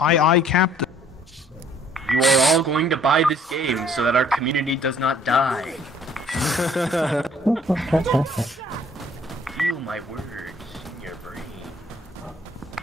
Aye, aye, Captain. You are all going to buy this game so that our community does not die. Feel my words in your brain.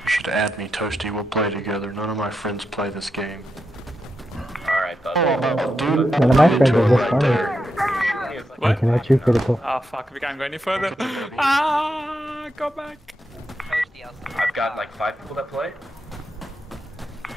You should add me, Toasty. We'll play together. None of my friends play this game. Alright, bud. Oh, dude. None of my friends are this right funny. there. I can let you critical. Oh fuck, we can't go any further. Ah, go back. I've got like five people that play.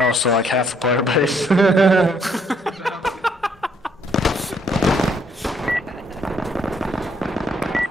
Oh, so like half the player base.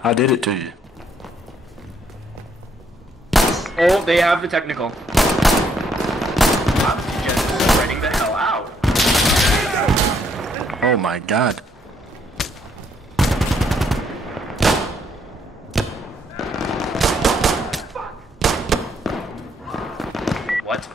I did it to you. Oh, they have the technical. I'm just spreading the hell out. Oh my god. What?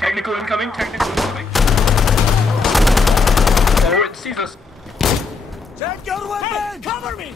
Technical incoming, technical incoming. Oh, it sees us. Check your weapon! cover me!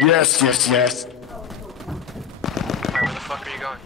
Yes, yes, yes. Where the fuck are you going?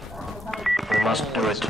We must do it.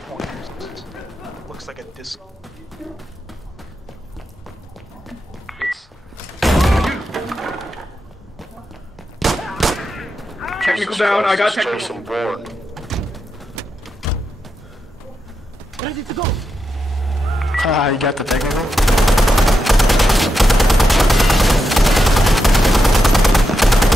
Looks like a disc. It's... Technical down, I got technical. Jason Bourne. Ready to go! Ah, you got the technical?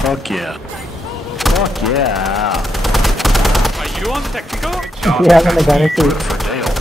Fuck yeah. Fuck yeah. Are you on technical? Yeah, I'm in the gunner seat. Good for Dale.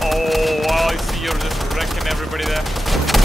Oh wow, I see you're just wrecking everybody there.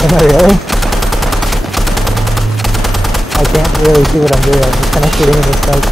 Am I really? I can't really see what I'm doing. I'm just kind of shooting at this like,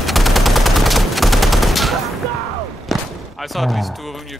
I saw at least Ah. two of them. You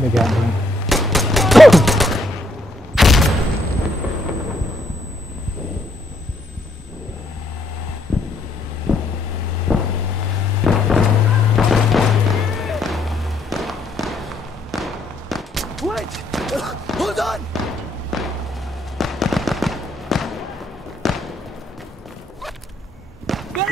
they got me.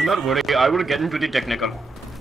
Do not worry, I will get into the technical.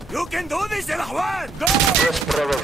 You can do this, El Juan! Go! Yes, brother.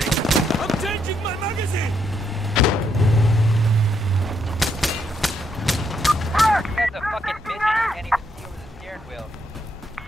I'm changing my magazine! This guy's a fucking midget. He can't even see over the steering wheel.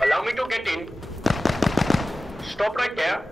Allow me to get in. Stop right there.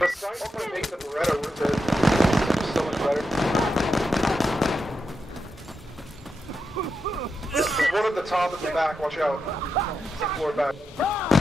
The signs on Nathan Beretta were the so much better. There's one at the top at the back, watch out. Floor back.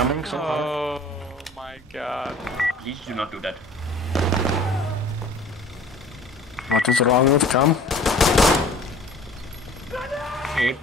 Coming. Coming so far. Oh my god. please do not do that. What is wrong with come? A.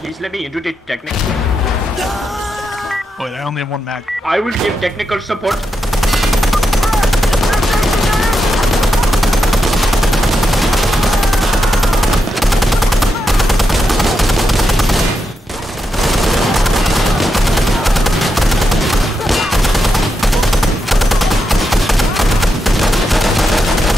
Please let me into the technical. Wait, I only have one mag. I will give technical support.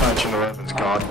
Punching the weapons, God.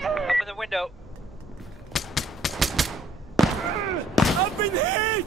Open the window. I've been hit!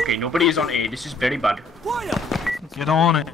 Okay, nobody is on A. This is very bad. Get on it.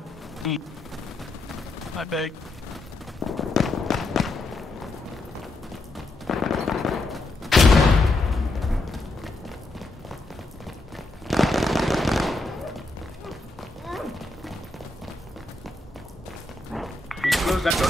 I beg. That door.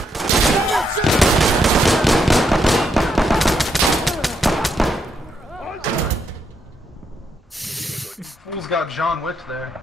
Fool's got John Wick there.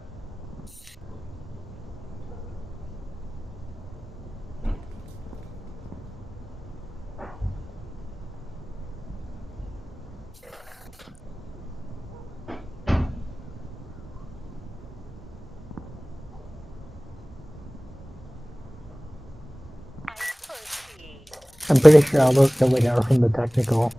I'm pretty sure all those kills I got were from the technical.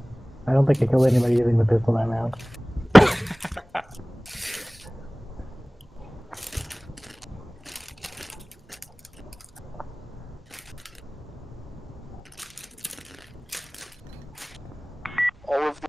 I don't think I killed anybody using the pistol that round. All of the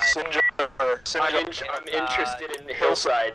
Sinjar, I'm, Sinjar, in- I'm interested in Hillside.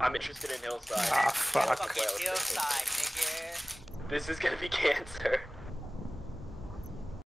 I'm interested in Hillside. Ah, fuck. Hillside, nigga. This is gonna be cancer.